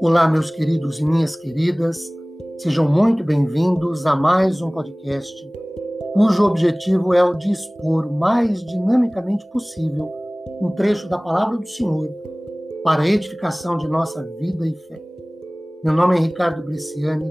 Olá, meus queridos e minhas queridas, sejam muito bem-vindos a mais um podcast cujo objetivo é o de expor o mais dinamicamente possível um trecho da palavra do Senhor para a edificação de nossa vida e fé. Meu nome é Ricardo Bresciani,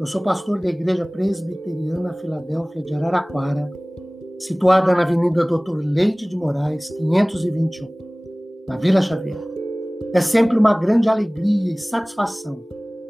eu sou pastor da Igreja Presbiteriana Filadélfia de Araraquara, situada na Avenida Doutor Leite de Moraes, 521, na Vila Xavier. É sempre uma grande alegria e satisfação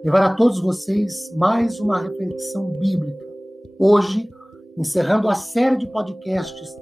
levar a todos vocês mais uma reflexão bíblica. Hoje, encerrando a série de podcasts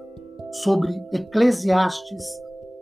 sobre Eclesiastes,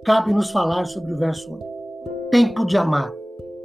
cabe nos falar sobre o verso 8. Tempo de amar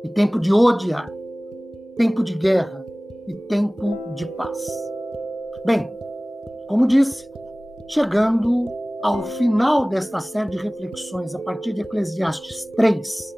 e tempo de odiar, tempo de guerra e tempo de paz. Bem, como disse, chegando ao final desta série de reflexões a partir de Eclesiastes 3,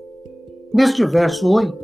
Neste verso 8,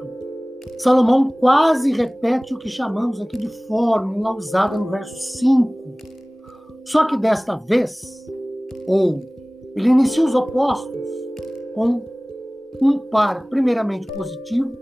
Salomão quase repete o que chamamos aqui de fórmula usada no verso 5. Só que desta vez, ou ele inicia os opostos com um par primeiramente positivo,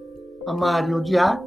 amar e odiar,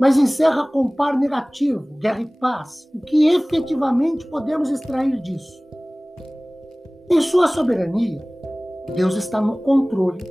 mas encerra com par negativo, guerra e paz. O que efetivamente podemos extrair disso? Em sua soberania, Deus está no controle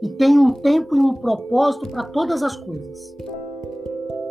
e tem um tempo e um propósito para todas as coisas.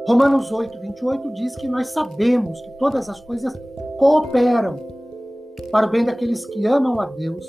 Romanos 8, 28 diz que nós sabemos que todas as coisas cooperam para o bem daqueles que amam a Deus,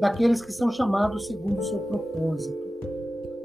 daqueles que são chamados segundo o seu propósito.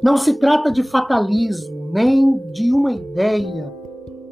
Não se trata de fatalismo, nem de uma ideia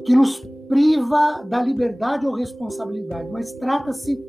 que nos priva da liberdade ou responsabilidade, mas trata-se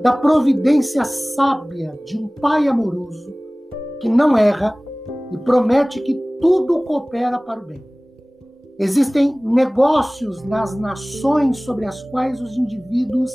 da providência sábia de um pai amoroso que não erra e promete que tudo coopera para o bem. Existem negócios nas nações sobre as quais os indivíduos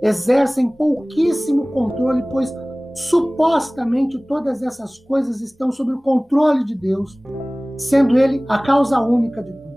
exercem pouquíssimo controle, pois supostamente todas essas coisas estão sob o controle de Deus, sendo Ele a causa única de tudo.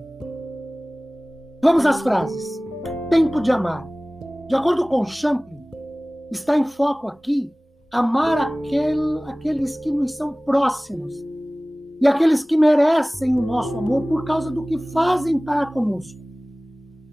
Vamos às frases. Tempo de amar. De acordo com Champlin, está em foco aqui amar aquel, aqueles que nos são próximos, e aqueles que merecem o nosso amor por causa do que fazem para conosco.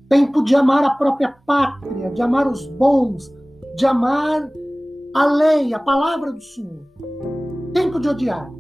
Tempo de amar a própria pátria, de amar os bons, de amar a lei, a palavra do Senhor. Tempo de odiar.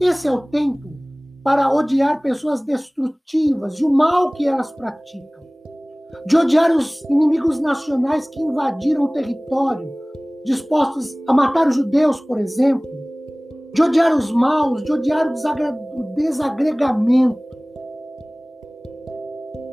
Esse é o tempo para odiar pessoas destrutivas e o mal que elas praticam. De odiar os inimigos nacionais que invadiram o território, dispostos a matar os judeus, por exemplo de odiar os maus, de odiar o desagregamento.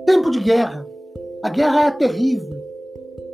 Tempo de guerra. A guerra é terrível,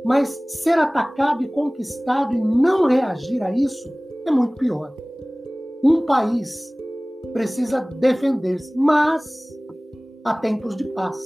mas ser atacado e conquistado e não reagir a isso é muito pior. Um país precisa defender-se, mas há tempos de paz.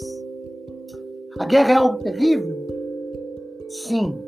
A guerra é algo terrível? Sim.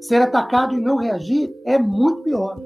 Ser atacado e não reagir é muito pior.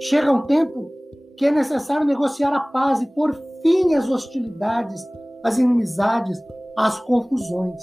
Chega um tempo que é necessário negociar a paz e pôr fim às hostilidades, às inimizades, às confusões.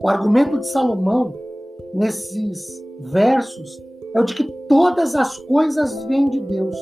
O argumento de Salomão nesses versos é o de que todas as coisas vêm de Deus,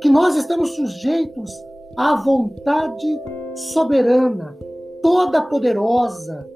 que nós estamos sujeitos à vontade soberana, toda poderosa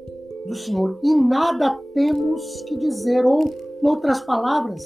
do Senhor e nada temos que dizer ou, em outras palavras,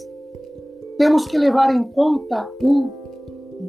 temos que levar em conta um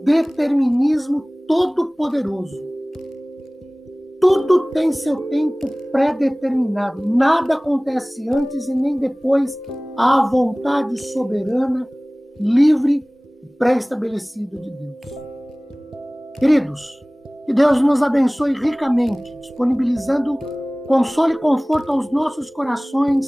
determinismo todo-poderoso. Tudo tem seu tempo pré-determinado. Nada acontece antes e nem depois à vontade soberana, livre e pré-estabelecida de Deus. Queridos, que Deus nos abençoe ricamente, disponibilizando consolo e conforto aos nossos corações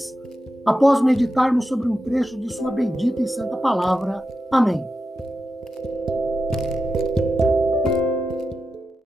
após meditarmos sobre um trecho de Sua bendita e santa palavra. Amém.